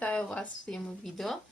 вітаю вас в своєму відео.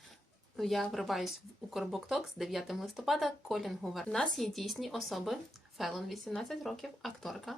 Я вриваюсь в Укрбукток з 9 листопада Колін Гувер. У нас є дійсні особи: Фелон 18 років, акторка,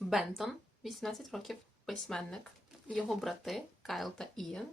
Бентон 18 років, письменник, його брати Кайл та Ієн,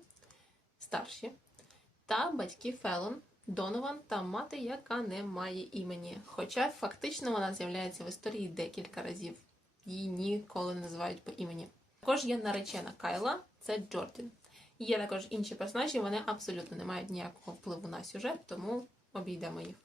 старші, та батьки Фелон, Донован та мати, яка не має імені. Хоча фактично вона з'являється в історії декілька разів. Її ніколи не називають по імені. Також є наречена Кайла, це Джордан. Є також інші персонажі, вони абсолютно не мають ніякого впливу на сюжет, тому обійдемо їх.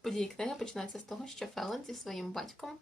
Події книги починаються з того, що Фелон зі своїм батьком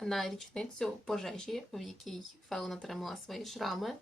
на річницю пожежі, в якій Фелон отримала свої шрами,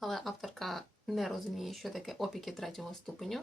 але авторка не розуміє, що таке опіки третього ступеню.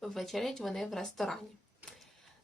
Вечерять вони в ресторані.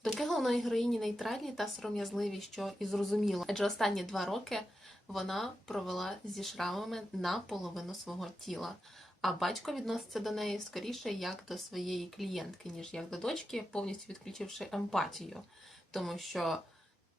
Думки головної героїні нейтральні та сором'язливі, що і зрозуміло. Адже останні два роки вона провела зі шрамами на половину свого тіла. А батько відноситься до неї скоріше як до своєї клієнтки, ніж як до дочки, повністю відключивши емпатію, тому що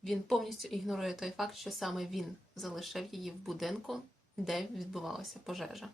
він повністю ігнорує той факт, що саме він залишив її в будинку, де відбувалася пожежа.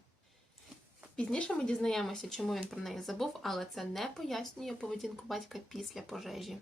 Пізніше ми дізнаємося, чому він про неї забув, але це не пояснює поведінку батька після пожежі.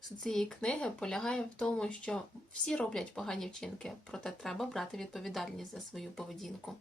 Суть цієї книги полягає в тому, що всі роблять погані вчинки, проте треба брати відповідальність за свою поведінку.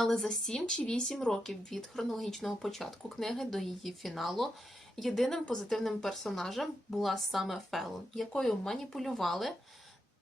Але за 7 чи 8 років від хронологічного початку книги до її фіналу єдиним позитивним персонажем була саме Фелон, якою маніпулювали.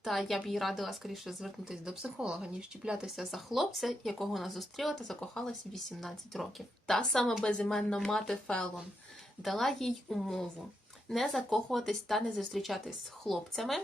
Та я б їй радила скоріше звернутися до психолога, ніж чіплятися за хлопця, якого вона зустріла та закохалась 18 років. Та саме безіменна мати Фелон дала їй умову не закохуватись та не зустрічатись з хлопцями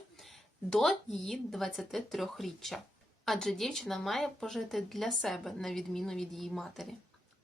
до її 23-річчя. Адже дівчина має пожити для себе, на відміну від її матері,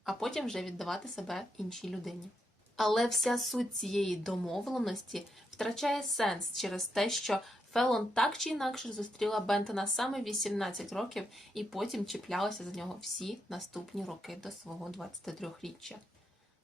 а потім вже віддавати себе іншій людині. Але вся суть цієї домовленості втрачає сенс через те, що Фелон так чи інакше зустріла Бентона саме 18 років і потім чіплялася за нього всі наступні роки до свого 23-річчя.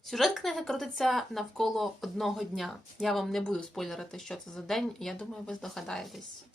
Сюжет книги крутиться навколо одного дня. Я вам не буду спойлерити, що це за день. Я думаю, ви здогадаєтесь.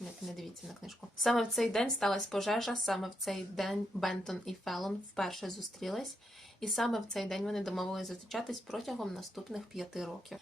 Не, не дивіться на книжку. Саме в цей день сталася пожежа, саме в цей день Бентон і Фелон вперше зустрілись, і саме в цей день вони домовились зустрічатись протягом наступних п'яти років.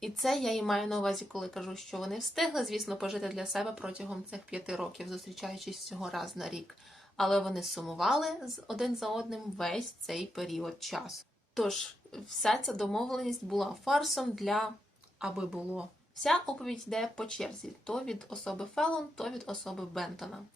І це я і маю на увазі, коли кажу, що вони встигли, звісно, пожити для себе протягом цих п'яти років, зустрічаючись всього раз на рік. Але вони сумували з один за одним весь цей період часу. Тож, вся ця домовленість була фарсом для аби було. Вся оповідь йде по черзі: то від особи Фелон, то від особи Бентона.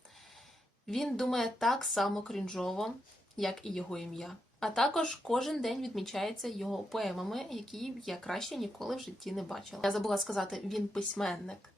Він думає так само крінжово, як і його ім'я. А також кожен день відмічається його поемами, які я краще ніколи в житті не бачила. Я забула сказати, він письменник.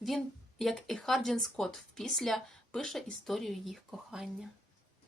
Він, як і Харджін Скотт після, пише історію їх кохання.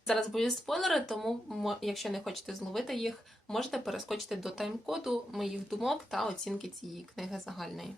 Зараз будуть спойлери, тому, якщо не хочете зловити їх, можете перескочити до тайм-коду моїх думок та оцінки цієї книги загальної.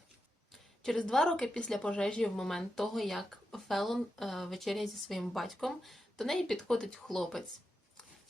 Через два роки після пожежі, в момент того, як Фелон е, вечеряє зі своїм батьком, до неї підходить хлопець,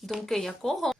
думки якого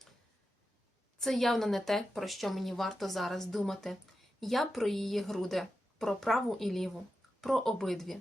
це явно не те, про що мені варто зараз думати. Я про її груди, про праву і ліву, про обидві.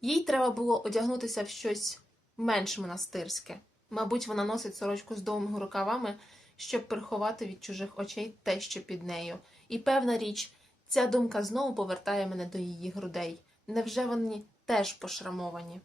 Їй треба було одягнутися в щось менш монастирське. Мабуть, вона носить сорочку з довгими рукавами, щоб приховати від чужих очей те, що під нею. І певна річ, ця думка знову повертає мене до її грудей. Невже вони теж пошрамовані?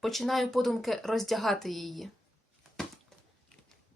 Починаю подумки роздягати її.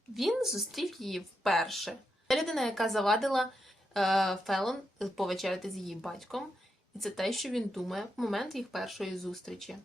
Він зустрів її вперше. Це людина, яка завадила е, Фелон повечеряти з її батьком, і це те, що він думає в момент їх першої зустрічі.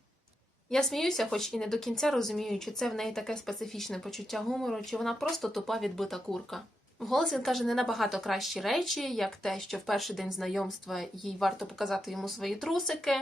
Я сміюся, хоч і не до кінця розумію, чи це в неї таке специфічне почуття гумору, чи вона просто тупа відбита курка. Вголос він каже не набагато кращі речі, як те, що в перший день знайомства їй варто показати йому свої трусики,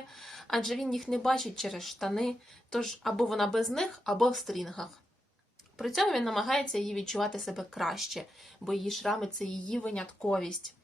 адже він їх не бачить через штани, тож або вона без них, або в стрінгах. При цьому він намагається її відчувати себе краще, бо її шрами це її винятковість,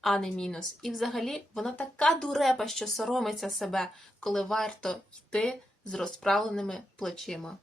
а не мінус. І взагалі вона така дурепа, що соромиться себе, коли варто йти з розправленими плечима.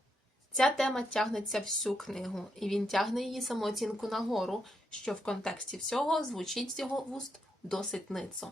Ця тема тягнеться всю книгу, і він тягне її самооцінку нагору, що в контексті всього звучить з його вуст досить ницо.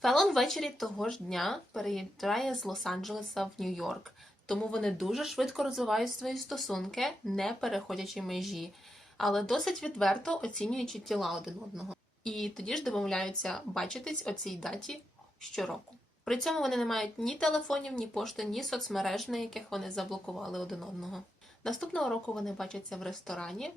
Фелон ввечері того ж дня переїжджає з Лос-Анджелеса в Нью-Йорк, тому вони дуже швидко розвивають свої стосунки, не переходячи межі, але досить відверто оцінюючи тіла один одного. І тоді ж домовляються бачитись о цій даті щороку. При цьому вони не мають ні телефонів, ні пошти, ні соцмереж, на яких вони заблокували один одного. Наступного року вони бачаться в ресторані,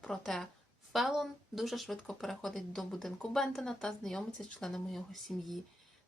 проте Фелон дуже швидко переходить до будинку Бентона та знайомиться з членами його сім'ї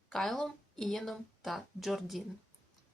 Кайлом, Ієном та Джордін,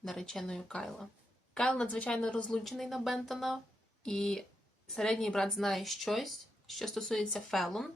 нареченою Кайла. Кайл надзвичайно розлучений на Бентона, і середній брат знає щось, що стосується Фелон,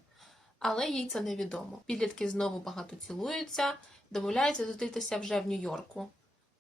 але їй це невідомо. Підлітки знову багато цілуються, домовляються зустрітися вже в Нью-Йорку.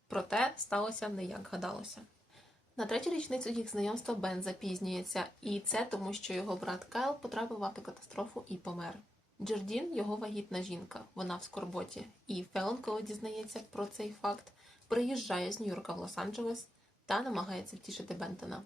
Проте сталося не як гадалося. На третю річницю їх знайомства Бен запізнюється, і це тому, що його брат Кайл потрапив в автокатастрофу і помер. Джордін його вагітна жінка, вона в скорботі. І Фелон, коли дізнається про цей факт, приїжджає з Нью-Йорка в Лос-Анджелес та намагається втішити Бентона.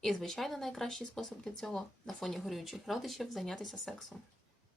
І, звичайно, найкращий спосіб для цього на фоні горюючих родичів зайнятися сексом.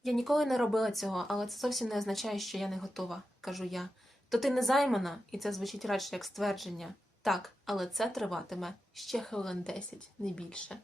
Я ніколи не робила цього, але це зовсім не означає, що я не готова, кажу я. То ти не займана, і це звучить радше як ствердження. Так, але це триватиме ще хвилин 10, не більше.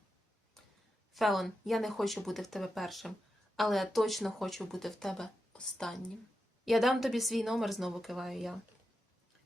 Фелон, я не хочу бути в тебе першим, але я точно хочу бути в тебе останнім. Я дам тобі свій номер, знову киваю я.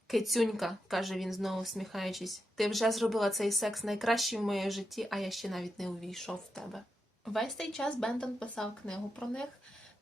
Кицюнька, каже він, знову всміхаючись, ти вже зробила цей секс найкращий в моєму житті, а я ще навіть не увійшов в тебе. Весь цей час Бентон писав книгу про них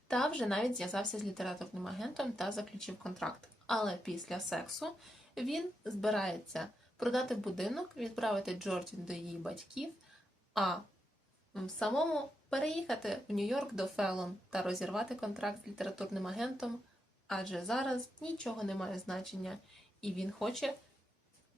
та вже навіть зв'язався з літературним агентом та заключив контракт. Але після сексу він збирається продати будинок, відправити Джорджін до її батьків, а самому переїхати в Нью-Йорк до Фелон та розірвати контракт з літературним агентом, адже зараз нічого не має значення, і він хоче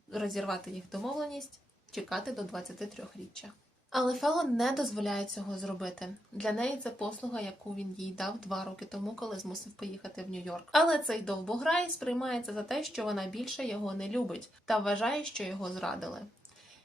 розірвати їх домовленість, чекати до 23-річчя. Але Фелон не дозволяє цього зробити. Для неї це послуга, яку він їй дав два роки тому, коли змусив поїхати в Нью-Йорк. Але цей довбограй сприймається за те, що вона більше його не любить, та вважає, що його зрадили.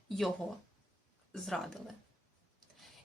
Його зрадили.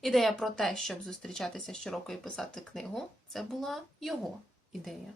Ідея про те, щоб зустрічатися щороку і писати книгу, це була його ідея.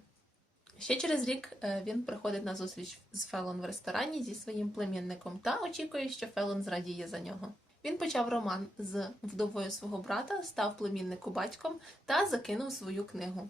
Ще через рік е, він приходить на зустріч з Фелон в ресторані зі своїм племінником та очікує, що Фелон зрадіє за нього. Він почав роман з вдовою свого брата, став племіннику батьком та закинув свою книгу.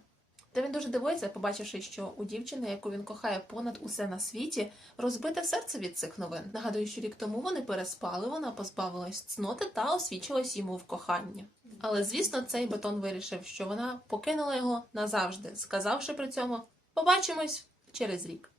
Та він дуже дивується, побачивши, що у дівчини, яку він кохає понад усе на світі, розбите серце від цих новин. Нагадую, що рік тому вони переспали, вона позбавилась цноти та освічилась йому в коханні. Але звісно, цей бетон вирішив, що вона покинула його назавжди, сказавши при цьому побачимось через рік.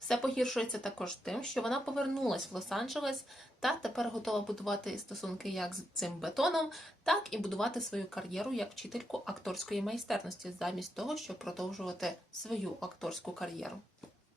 Все погіршується також тим, що вона повернулась в Лос-Анджелес та тепер готова будувати стосунки як з цим бетоном, так і будувати свою кар'єру як вчительку акторської майстерності, замість того, щоб продовжувати свою акторську кар'єру.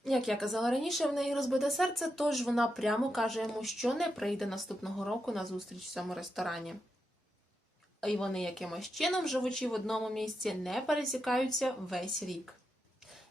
Як я казала раніше, в неї розбите серце, тож вона прямо каже йому, що не прийде наступного року на зустріч в цьому ресторані. І вони якимось чином, живучи в одному місці, не пересікаються весь рік.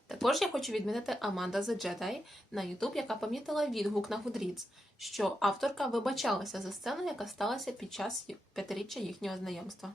Також я хочу відмінити Аманда The Jedi на YouTube, яка помітила відгук на Goodreads, що авторка вибачалася за сцену, яка сталася під час п'ятиріччя їхнього знайомства.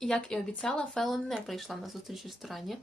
Як і обіцяла, Фелон не прийшла на зустріч в ресторані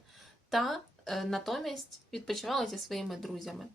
та е, натомість відпочивала зі своїми друзями.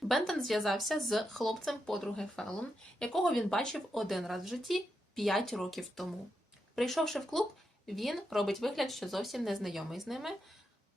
Бентон зв'язався з хлопцем подруги Фелон, якого він бачив один раз в житті 5 років тому. Прийшовши в клуб, він робить вигляд, що зовсім не знайомий з ними,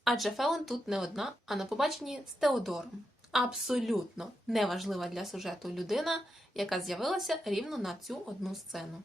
адже Фелон тут не одна, а на побаченні з Теодором. Абсолютно неважлива для сюжету людина, яка з'явилася рівно на цю одну сцену,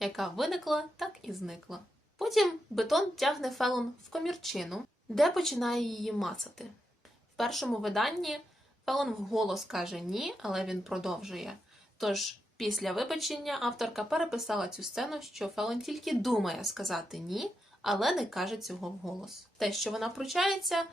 яка виникла, так і зникла. Потім бетон тягне Фелон в комірчину, де починає її мацати. В першому виданні Фелон вголос каже ні, але він продовжує. Тож, після вибачення авторка переписала цю сцену, що Фелон тільки думає сказати ні, але не каже цього вголос. Те, що вона пручається,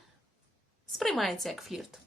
сприймається як флірт.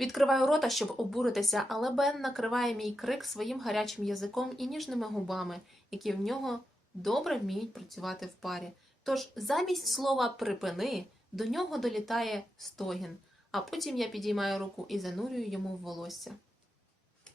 Відкриваю рота, щоб обуритися, але Бен накриває мій крик своїм гарячим язиком і ніжними губами, які в нього добре вміють працювати в парі. Тож замість слова припини до нього долітає стогін, а потім я підіймаю руку і занурюю йому в волосся.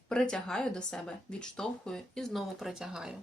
Притягаю до себе, відштовхую і знову притягаю.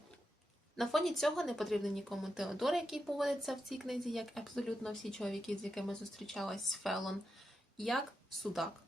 На фоні цього не потрібно нікому Теодор, який поводиться в цій книзі, як абсолютно всі чоловіки, з якими зустрічалась Фелон, як судак.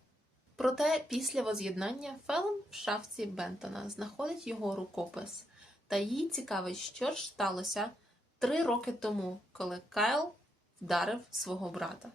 Проте після воз'єднання Фелон в шафці Бентона знаходить його рукопис, та їй цікавить, що ж сталося три роки тому, коли Кайл вдарив свого брата,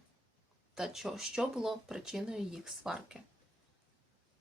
та що, було причиною їх сварки.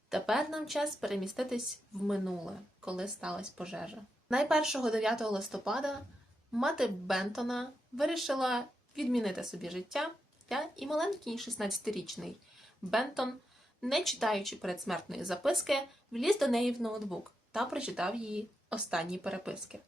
Тепер нам час переміститись в минуле, коли сталася пожежа. Найпершого 9 листопада мати Бентона вирішила відмінити собі життя, Я і маленький 16-річний Бентон, не читаючи передсмертної записки, вліз до неї в ноутбук та прочитав її останні переписки.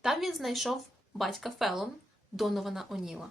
Там він знайшов батька Фелон Донована Оніла.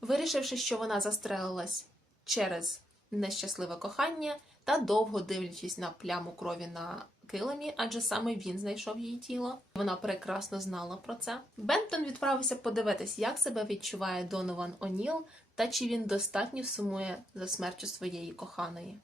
Вирішивши, що вона застрелилась через нещасливе кохання та довго дивлячись на пляму крові на килимі, адже саме він знайшов її тіло. Вона прекрасно знала про це. Бентон відправився подивитись, як себе відчуває Донован Оніл та чи він достатньо сумує за смертю своєї коханої.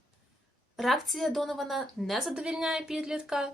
Реакція Донована не задовільняє підлітка,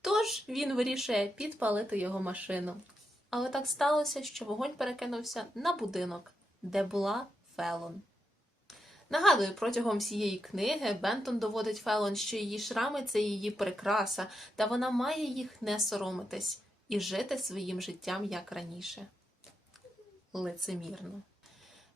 тож він вирішує підпалити його машину. Але так сталося, що вогонь перекинувся на будинок, де була Фелон. Нагадую, протягом всієї книги Бентон доводить Фелон, що її шрами це її прикраса, та вона має їх не соромитись і жити своїм життям як раніше. Лицемірно.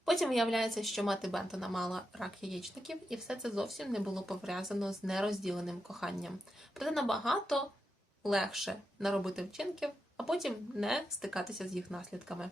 Потім виявляється, що мати Бентона мала рак яєчників, і все це зовсім не було пов'язано з нерозділеним коханням. Проте набагато легше наробити вчинків, а потім не стикатися з їх наслідками.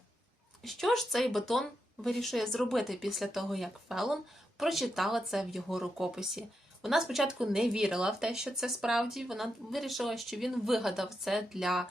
Що ж цей бетон вирішує зробити після того, як Фелон прочитала це в його рукописі? Вона спочатку не вірила в те, що це справді. Вона вирішила, що він вигадав це для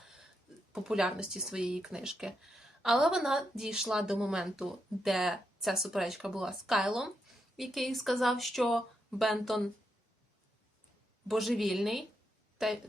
популярності своєї книжки. Але вона дійшла до моменту, де ця суперечка була з Кайлом, який сказав, що Бентон божевільний,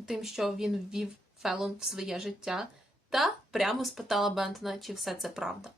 тим, що він ввів Фелон в своє життя, та прямо спитала Бентона, чи все це правда.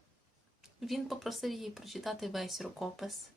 Він попросив її прочитати весь рукопис.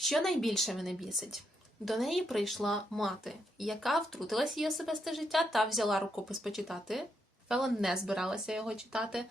Що найбільше мене бісить? До неї прийшла мати, яка втрутилась в її особисте життя та взяла рукопис почитати. Фелон не збиралася його читати,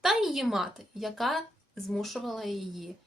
та її мати, яка змушувала її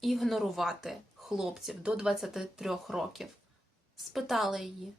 ігнорувати хлопців до 23 років. Спитала її,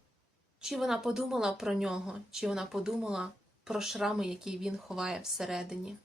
чи вона подумала про нього, чи вона подумала про шрами, які він ховає всередині.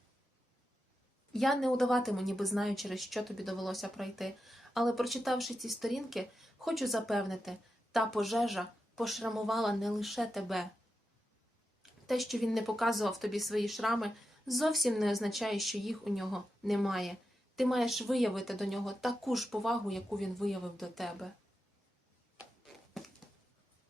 Я не удаватиму, ніби знаю, через що тобі довелося пройти, але, прочитавши ці сторінки, хочу запевнити, та пожежа пошрамувала не лише тебе. Те, що він не показував тобі свої шрами, зовсім не означає, що їх у нього немає. Ти маєш виявити до нього таку ж повагу, яку він виявив до тебе.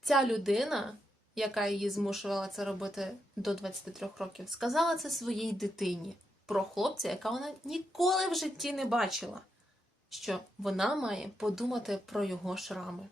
Ця людина, яка її змушувала це робити до 23 років, сказала це своїй дитині про хлопця, яка вона ніколи в житті не бачила, що вона має подумати про його шрами.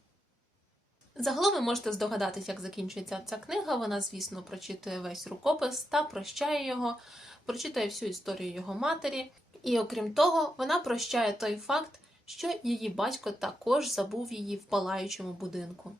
Загалом ви можете здогадатись, як закінчується ця книга. Вона, звісно, прочитує весь рукопис та прощає його, прочитує всю історію його матері. І окрім того, вона прощає той факт, що її батько також забув її в палаючому будинку.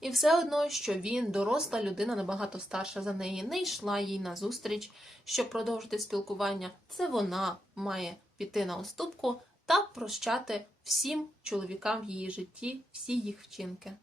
І все одно, що він, доросла людина набагато старша за неї, не йшла їй на зустріч, щоб продовжити спілкування. Це вона має піти на уступку та прощати всім чоловікам в її житті всі їх вчинки.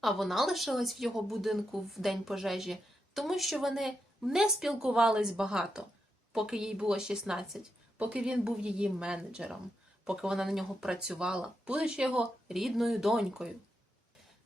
А вона лишилась в його будинку в день пожежі, тому що вони не спілкувались багато, поки їй було 16, поки він був її менеджером, поки вона на нього працювала, будучи його рідною донькою.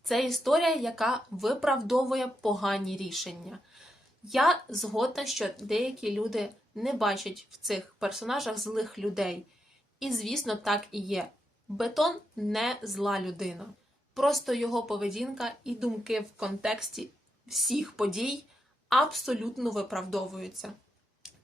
Це історія, яка виправдовує погані рішення. Я згодна, що деякі люди не бачать в цих персонажах злих людей. І, звісно, так і є. Бетон не зла людина. Просто його поведінка і думки в контексті всіх подій абсолютно виправдовуються,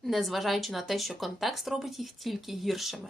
незважаючи на те, що контекст робить їх тільки гіршими.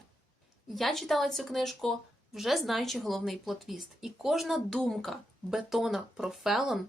Я читала цю книжку, вже знаючи головний плотвіст, і кожна думка бетона про Фелон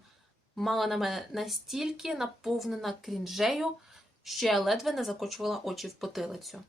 мала на мене настільки наповнена крінжею, що я ледве не закочувала очі в потилицю.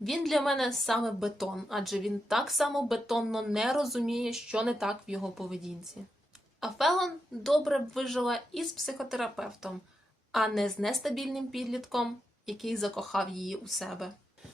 Він для мене саме бетон, адже він так само бетонно не розуміє, що не так в його поведінці. А Фелон добре б вижила із психотерапевтом, а не з нестабільним підлітком, який закохав її у себе.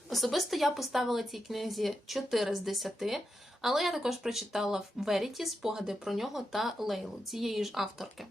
Особисто я поставила цій книзі 4 з 10, але я також прочитала в Веріті спогади про нього та Лейлу цієї ж авторки.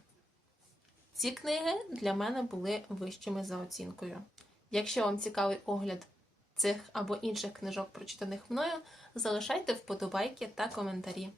Ці книги для мене були вищими за оцінкою. Якщо вам цікавий огляд цих або інших книжок, прочитаних мною, залишайте вподобайки та коментарі.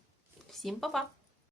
Всім па-па!